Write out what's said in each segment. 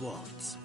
waltz.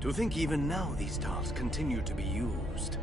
To think even now these dolls continue to be used.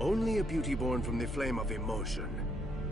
Only a beauty born from the flame of emotion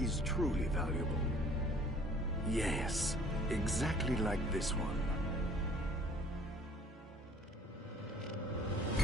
is truly valuable. Yes, exactly like this one.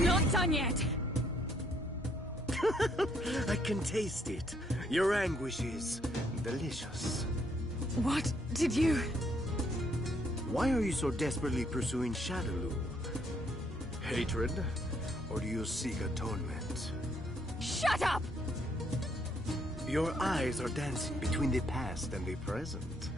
Not done yet! I can taste it. Your anguish is delicious. What did you... Why are you so desperately pursuing Shadaloo? Hatred? Or do you seek atonement? Shut up! Your eyes are dancing between the past and the present.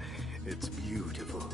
It's beautiful.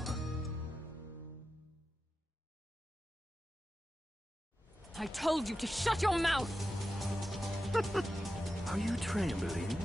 I told you to shut your mouth! Are you trembling?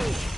Ooh.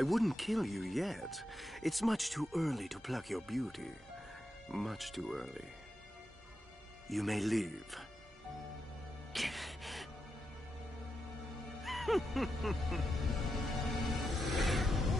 I wouldn't kill you yet. It's much too early to pluck your beauty. Much too early. You may leave.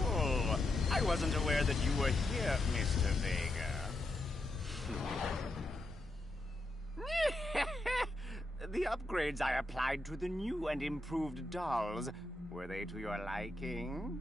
Oh, I wasn't aware that you were here, Mr. Vega. the upgrades I applied to the new and improved dolls, were they to your liking?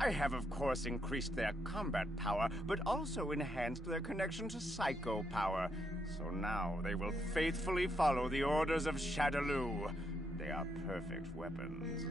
I have, of course, increased their combat power, but also enhanced their connection to psycho power. So now they will faithfully follow the orders of Shadaloo. They are perfect weapons.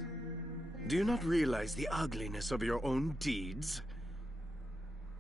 Do you not realize the ugliness of your own deeds?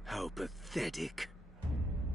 How pathetic.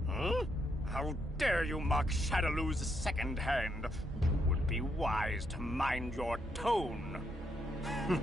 Huh? How dare you mock Shadaloo's second hand? You would be wise to mind your tone.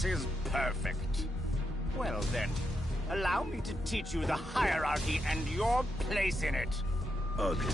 This is perfect. Well then, allow me to teach you the hierarchy and your place in it. Ugly.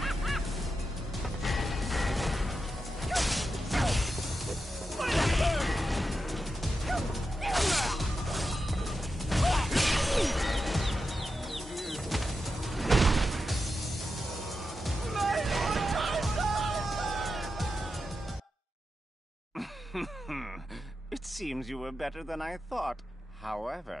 Seems you were better than I thought. However...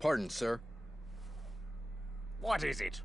Pardon, sir. What is it?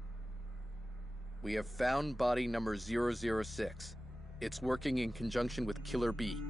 We have found body number 006. It's working in conjunction with Killer Bee.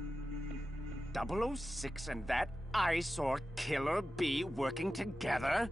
006 and that eyesore Killer Bee working together?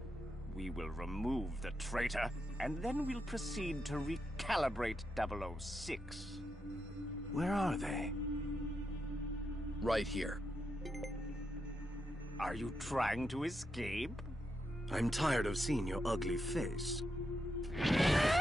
We will remove the traitor, and then we'll proceed to recalibrate 006. Where are they? Right here. Are you trying to escape? I'm tired of seeing your ugly face.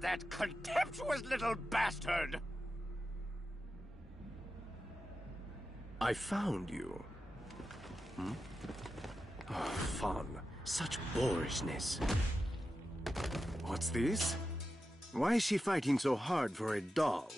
That contemptuous little bastard! I found you. Hmm? Oh, fun. Such boorishness. What's this? Why is she fighting so hard for a doll?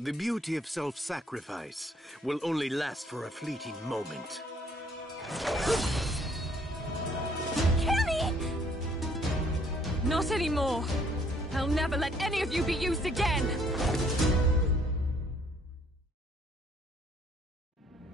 The beauty of self-sacrifice will only last for a fleeting moment. Kill! Not anymore. I'll never let any of you be used again.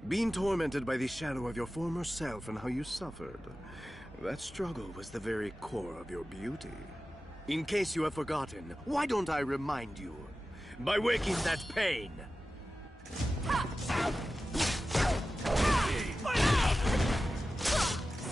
Being tormented by the shadow of your former self and how you suffered. That struggle was the very core of your beauty. In case you have forgotten, why don't I remind you? by waking that pain.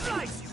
Slice you!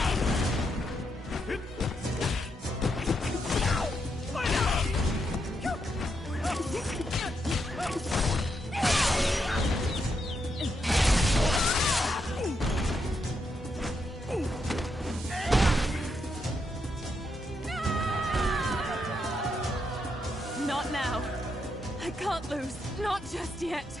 Lose. Not just yet.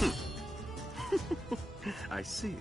I see.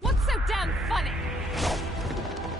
What's so damn funny?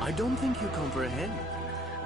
I don't think you comprehend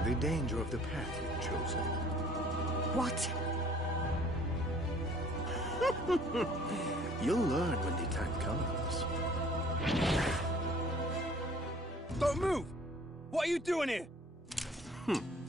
the danger of the path you've chosen. What? You'll learn when the time comes. Don't move! What are you doing here? Hmm.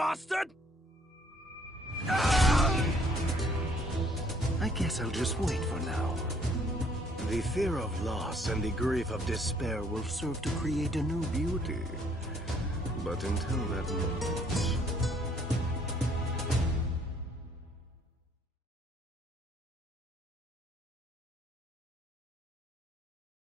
Bastard! I guess I'll just wait for now. The fear of loss and the grief of despair will serve to create a new beauty. But until that moment...